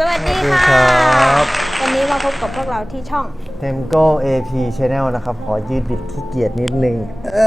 สวัสดีค่ะ สวัสดีครับ วันนี้มาพบกับพวกเราที่ช่อง เทมโก้ AP Channel นะครับ ขอยืดบิดขี้เกียจนิดนึง เอ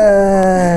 อ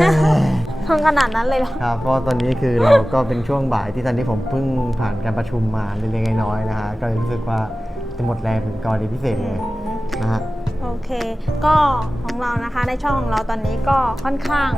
ห้องขนาดนั้นเลยเหรอ ครับเพราะตอนนี้คือเราก็เป็นช่วงบ่ายที่ตอนนี้ผมเพิ่งผ่านการประชุมมาเล็กๆน้อยๆนะฮะ ก็เลยรู้สึกว่าจะหมดแรงเป็นกรณีพิเศษเลยนะฮะ โอเค ก็ของเรานะคะในช่องของเราตอนนี้ก็ค่อนข้าง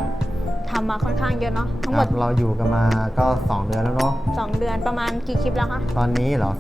ทำมาค่อนข้างเยอะเนาะทั้งหคมรัดบเราอยู่กันมาก็ 2 เดือนแล้วเนาะ2เดือนประมาณกี่คลิปแล้วคะ ตอนนี้เหรอ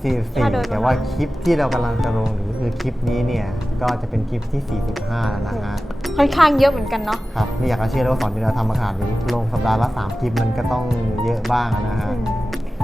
ถ้าโดย44 แต่ว่าคลิปที่เรากำลังจะลงหรือคือคลิปนี้เนี่ย ก็จะเป็นคลิปที่ 45 แล้วนะฮะ ค่อนข้างเยอะเหมือนกันเนาะ ครับไม่อยากจะเชื่อเลยว่าสอนที่เราทำมาขนาดนี้ ลงสัปดาห์ละ 3 คลิปมันก็ต้องเยอะบ้างอะนะฮะอืม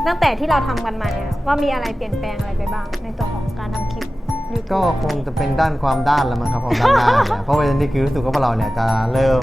ตั้งแต่ที่เราทำกันมาเนี่ยว่ามีอะไรเปลี่ยนแปลงอะไรไปบ้าง ในตัวของการทำคลิป YouTube ก็คงจะเป็นด้านความด้านแล้วมั้งครับความด้านด้านเนี่ยเพราะว่านี่คือรู้สึกว่าพวกเราเนี่ยจะเริ่ม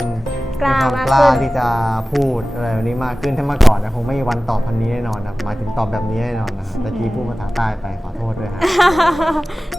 กล้ามีควมากกล้าขึ้น ที่จะพูดอะไรแบบนี้มากขึ้นถ้าเมื่อก่อนนะคงไม่มีวันตอบพันนี้แน่นอนนะหมายถึงตอบแบบนี้แน่นอนนะครับแต่กี้พูดภาษาใต้ไปขอโทษด้วยครับ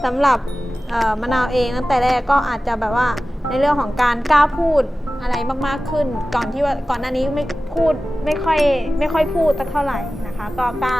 สำหรับเอ่อมะนาวเองตั้งแต่แรกก็อาจจะแบบว่าในเรื่องของการกล้าพูดอะไรมากๆขึ้น ก่อนที่ว่าก่อนหน้านี้ไม่พูดไม่ค่อยไม่ค่อยพูดสักเท่าไหร่นะคะ ก็กล้า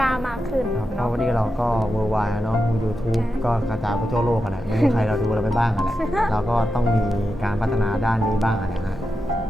กล้ามากขึ้นครับเพเนาะราะวันนี้เราก็เวอร์ไวเนาะยูทูบก็กระจายไปทั่วโลกกันแหละไม่มีใครเราดูเราไปบ้างกันแหละเราก็ต้องมีการพัฒนาด้านนี้บ้างอะนะฮะ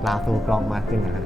ลาสู่กลองมากขึ้นนะฮะ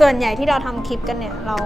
ส่วนใหญ่ที่เราทำคลิปกันเนี่ยเรา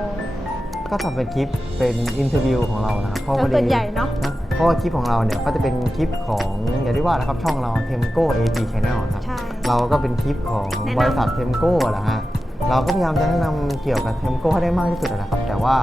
ก็ทำเป็นคลิปเป็นอินเทอร์วิวของเรานะครับเพราะแล้วพอส่ดีวนใหญ่เนาะนะเพราะว่าคลิปของเราเนี่ยก็จะเป็นคลิปของอย่างที่ว่านะครับช่องเรา Temco AP Channel ครับ ใช่ เราก็เป็นคลิปของแนะนำ บริษัท Temco แหละฮะ เราก็พยายามจะแนะนำเกี่ยวกับ Temco ให้ได้มากที่สุดนะครับ แต่ว่า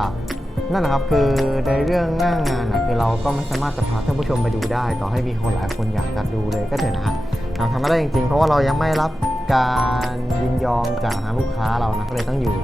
นั่นนะครับคือในเรื่องหน้างานนะคือเราก็ไม่สามารถจะพาท่านผู้ชมไปดูได้ ต่อให้มีคนหลายคนอยากจะดูเลยก็เถอะนะฮะเราทำไม่ได้จริงๆ เพราะว่าเรายังไม่รับการยินยอมจากทางลูกค้าเรานะก็เลยต้องอยู่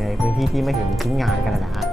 ในพื้นที่ที่ไม่ถึงชิ้นงานกันนะฮะ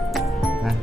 นะ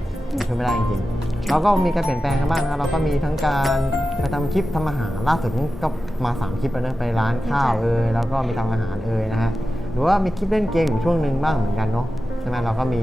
ช่วยไม่ได้จริงๆเราก็มีการเปลี่ยนแปลงกันบ้างนะครับเราก็มีทั้งการไปทำคลิปทำอาหารล่าสุดก็มาสามคลิปแล้วนะไปร้านข้าวเอ่ยแล้วก็มีทำอาหารเอ่ยนะฮะหรือว่ามีคลิปเล่นเกมอยู่ช่วงหนึ่งบ้างเหมือนกันเนาะใช่ไหมเราก็มี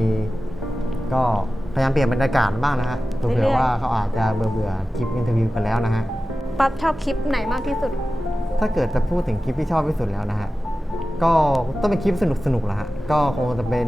ก็พยายามเปลี่ยนบรรยากาศบ้างนะฮะเผื่อๆว่าเขาอาจจะเบื่อเบื่อๆคลิปอินเทอร์วิวกันแล้วนะฮะ ปั๊บชอบคลิปไหนมากที่สุด ถ้าเกิดจะพูดถึงคลิปที่ชอบที่สุดแล้วนะฮะ ก็ต้องเป็นคลิปสนุกสนุกๆแหละฮะ ก็คงจะเป็น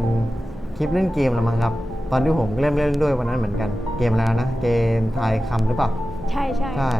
คลิปเล่นเกมละมั้งครับ ตอนที่ผมเล่นเล่นด้วยวันนั้นเหมือนกัน เกมแล้วนะ เกมทายคำหรือเปล่า ใช่ใช่ใช่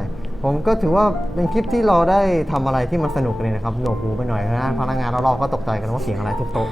ผมก็ถือว่าเป็นคลิปที่เราได้ทำอะไรที่มันสนุกเลยนะครับหนวกหูไปหน่อยนะพนักงานรอบๆก็ตกใจกันว่าเสียงอะไรทุกโต๊ะ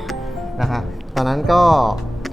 นะฮะ ตอนนั้นก็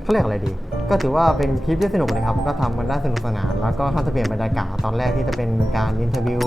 เขาเรียกอะไรดี ก็ถือว่าเป็นคลิปที่สนุกนะครับ ก็ทำกันได้สนุกสนาน แล้วก็ถ้าจะเปลี่ยนบรรยากาศตอนแรกที่จะเป็นการอินเทอร์วิว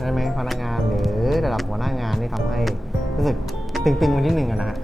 ใช่ไหมพนักงานหรือระดับหัวหน้างานนี่ทำให้รู้สึกตึงๆไปนิดนึงอะนะฮะ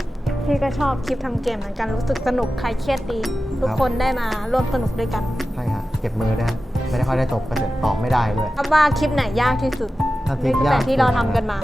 พี่ก็ชอบคลิปทำเกมเหมือนกันรู้สึกสนุกใครเครียดดี ทุกครับคนได้มาร่วมสนุกด้วยกันใช่ฮะเก็บมือด้วยฮะไม่ได้ค่อยได้ตบก็จะตอบไม่ได้ด้วยครับว่าคลิปไหนยากที่สุดถ้าคลิตั้ปงยาแต่กที่เราทำกันมา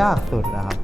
ยากสุดนะครับ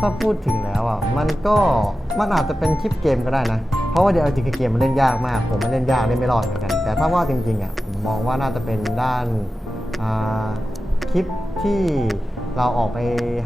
ถ้าพูดถึงแล้วอะมันก็มันอาจจะเป็นคลิปเกมก็ได้นะเพ ราะว่าเดี๋ยวเอาจริงๆเกมมันเล่นยากมาก ผมมันเล่นยากเล่นไม่รอดเหมือนกัน แต่ถ้าว่าจริงๆอะผมมองว่าน่าจะเป็นด้านอ่าคลิปที่เราออกไป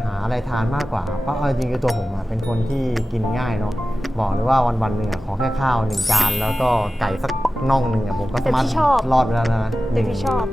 หาอะไรทานมากกว่า เพราะเอาจริงๆคือตัวผมอะเป็นคนที่กินง่ายเนาะ บอกเลยว่าวันๆหนึ่งอะขอแค่ข้าวหนึ่งจานแล้วก็ไก่สักน่องหนึ่งอะผมก็สามารถแต่พี่ชอบรอดไปแล้วนะแต่พี่ชอบ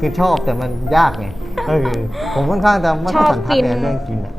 คือชอบแต่มันยากไงก็คือผมค่อนข้างจะไม่ค่อยสันทัดชอบกินในเรื่องกินอะ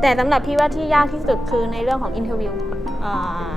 แต่สำหรับพี่ว่าที่ยากที่สุดคือในเรื่องของอินเทอร์วิวอ่า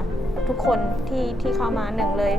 ทุกคนที่ที่เข้ามาหนึ่งเลย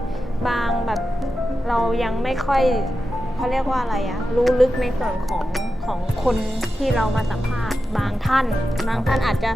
บางแบบเรายังไม่ค่อยเขาเรียกว่าอะไรอะรู้ลึกในส่วนของของคนที่เรามาสัมภาษณ์ บางท่าน บางท่านอาจจะ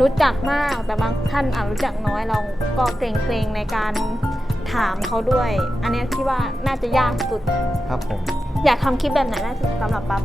รู้จักมาก แต่บางท่านอาจรู้จักน้อยเราก็เกรงๆในการถามเขาด้วย อันเนี้ยที่ว่าน่าจะยากสุด ครับผม อยากทำคลิปแบบไหนน่าจะสำหรับปั๊บ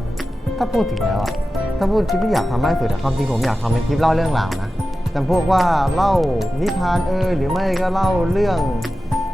ถ้าพูดถึงแล้วอะถ้าพูดคลิปที่อยากทำมากที่สุดอะความจริงผมอยากทำเป็นคลิปเล่าเรื่องราวนะ แต่พวกว่าเล่านิทานเอยหรือไม่ก็เล่าเรื่อง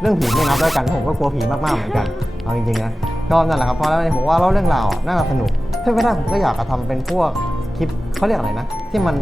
เรื่องผีไม่นับแล้วกันผมก็กลัวผีมากๆเหมือนกันเอาจริงๆนะก็นั่นแหละครับเพราะแล้วผมว่าเล่าเรื่องราวอะน่าจะสนุกถ้าไม่ได้ผมก็อยากจะทำเป็นพวกคลิปเขาเรียกอะไรนะ ที่มัน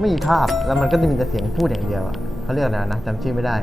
ไม่มีภาพแล้วมันก็จะมีแต่เสียงพูดอย่างเดียวอะเขาเรียกอะไรนะจำชื่อไม่ได้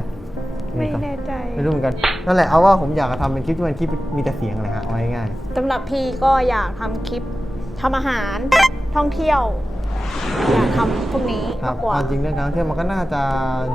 ไม่แน่ใจไม่รู้เหมือนกันนั่นแหละเอาว่าผมอยากจะทำเป็นคลิปที่มันคลิปมีแต่เสียงเลยฮะเอาง่ายสำหรับพี่ก็อยากทำคลิปทำอาหารท่องเที่ยว อยากทำพวกนี้ๆครัมาบกกว่า ความจริงเรื่องการท่องเที่ยวมันก็น่าจะ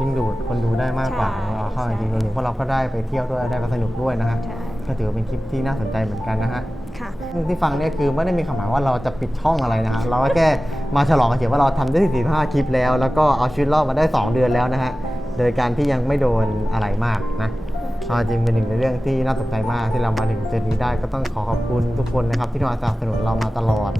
ดึงดูดคนดูได้มากกว่าใช่เอาเข้าใช่จริงๆรวมถึงพวกเราก็ได้ไปเที่ยวด้วยได้ไปสนุกด้วยนะฮะใช่ ก็ถือว่าเป็นคลิปที่น่าสนใจเหมือนกันนะฮะ ค่ะ ที่ฟังเนี่ยคือไม่ได้มีความหมายว่าเราจะปิดช่องอะไรนะฮะเราก็แค่มาฉลองกันเฉยว่าเราทำได้45คลิปแล้ว แล้วก็เอาชีวิตรอดมาได้ 2 เดือนแล้วนะฮะโดยการที่ยังไม่โดนอะไรมากนะโอ เคเอาจริงเป็นหนึ่งในเรื่องที่น่าตกใจมากที่เรามาถึงจุดนี้ได้ก็ต้องขอขอบคุณทุกคนนะครับที่มาสนับสนุนเรามาตลอด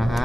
นะฮะ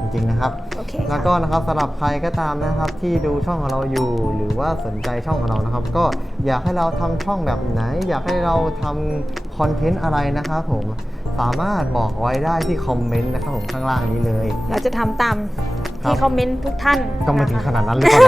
จริงๆนะครับ โอเคแล้วค่ะ ก็นะครับสำหรับใครก็ตามนะครับที่ดูช่องของเราอยู่ หรือว่าสนใจช่องของเรานะครับ ก็อยากให้เราทำช่องแบบไหน อยากให้เราทำคอนเทนต์อะไรนะครับผมสามารถบอกไว้ได้ที่คอมเมนต์นะครับผมข้างล่างนี้เลย เราจะทำตามครับ ที่คอมเมนต์ทุกท่านก็ไม่ถึงนะคะขนาดนั้นเลยก่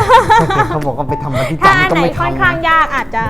อนเขาบอกว่าไปทำมาที่ถ้าจำอันก็ไหนไม่ค่อนทำข้างยากอาจจะ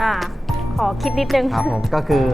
อ่า ขอคิดนิดนึง ครับผมก็คือ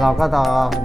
เราก็จะ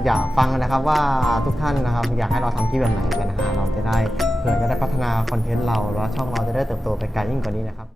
อยากฟังนะครับว่าทุกท่านนะครับอยากให้เราทำที่แบบไหนกันนะฮะเราจะได้เผื่อจะได้พัฒนาคอนเทนต์เราแล้วช่องเราจะได้เติบโตไปไกลยิ่งกว่านี้นะครับ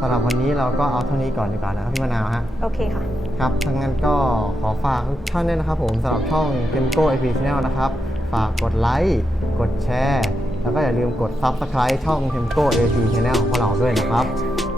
สำหรับวันนี้เราก็เอาเท่านี้ก่อนดีกว่านะครับพี่มะนาวฮะโอเคค่ะ ครับทั้างนั้นก็ขอฝากทุกท่านด้วยนะครับผมสำหรับช่อง g a m g o IP Channel นะครับฝากกดไลค์กดแชร์ แล้วก็อย่าลืมกด Subscribe ช่อง g a m g o AP Channel ของพวกเราด้วยนะครับ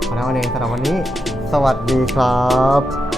ขอแล้ววันเองสำหรับวันนี้ สวัสดีครับ